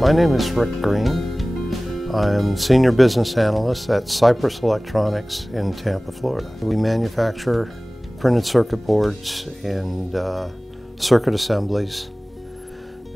My name is Rick Green. I'm Senior Business Analyst at Sypris Electronics in Tampa, Florida. We manufacture printed circuit boards and uh, circuit assemblies,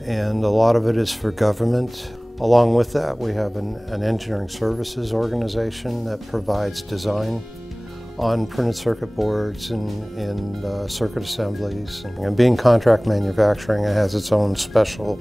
and a lot of it is for government. Along with that, we have an, an engineering services organization that provides design on printed circuit boards and, and uh, circuit assemblies. And being contract manufacturing, it has its own special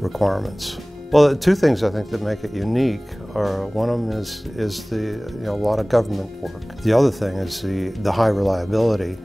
requirements. Well, two things I think that make it unique are one of them is, is the, you know, a lot of government work. The other thing is the, the high reliability.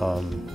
Um,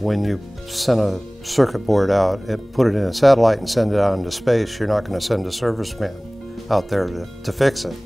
when you send a circuit board out, it, put it in a satellite and send it out into space, you're not going to send a serviceman out there to, to fix it.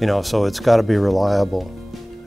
You know, so it's got to be reliable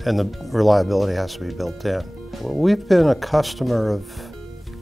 and the reliability has to be built in. We've been a customer of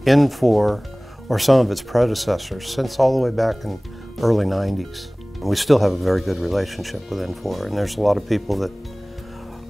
Infor or some of its predecessors since all the way back in early 90s. We still have a very good relationship with Infor and there's a lot of people that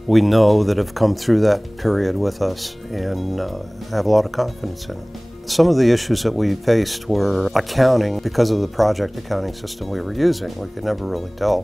we know that have come through that period with us and uh, have a lot of confidence in it. Some of the issues that we faced were accounting because of the project accounting system we were using. We could never really tell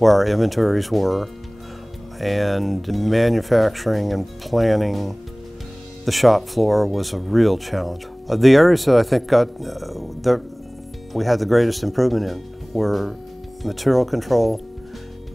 where our inventories were and manufacturing and planning the shop floor was a real challenge. Uh, the areas that I think got uh, we had the greatest improvement in were material control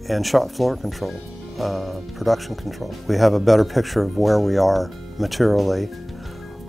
and shop floor control, uh, production control. We have a better picture of where we are materially.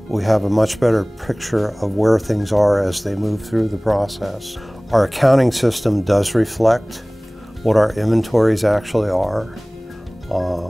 We have a much better picture of where things are as they move through the process. Our accounting system does reflect what our inventories actually are uh,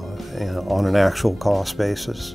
on an actual cost basis.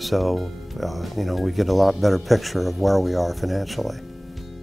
So, uh, you know, we get a lot better picture of where we are financially.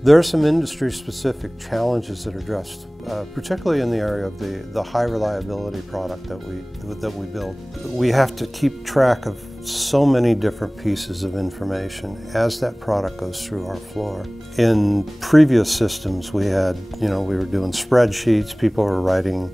There are some industry-specific challenges that are addressed, uh, particularly in the area of the, the high reliability product that we, that we build. We have to keep track of so many different pieces of information as that product goes through our floor. In previous systems, we had, you know, we were doing spreadsheets, people were writing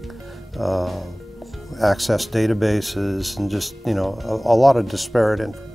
uh, access databases and just, you know, a, a lot of disparate information.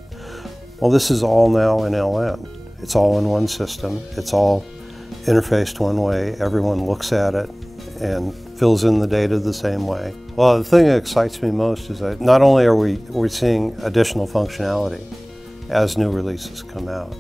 Well, this is all now in LN. It's all in one system. It's all interfaced one way. Everyone looks at it and fills in the data the same way. Well, the thing that excites me most is that not only are we we're seeing additional functionality as new releases come out,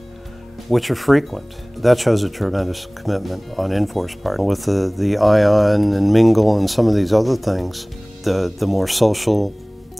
which are frequent. That shows a tremendous commitment on Infor's part. With the, the ION and Mingle and some of these other things, the, the more social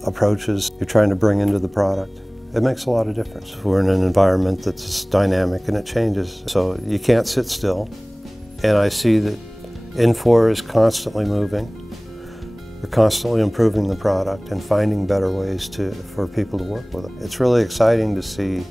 approaches you're trying to bring into the product. It makes a lot of difference. We're in an environment that's dynamic and it changes, so you can't sit still. And I see that Infor is constantly moving. We're constantly improving the product and finding better ways to, for people to work with it. It's really exciting to see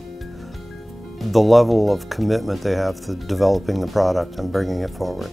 the level of commitment they have to developing the product and bringing it forward.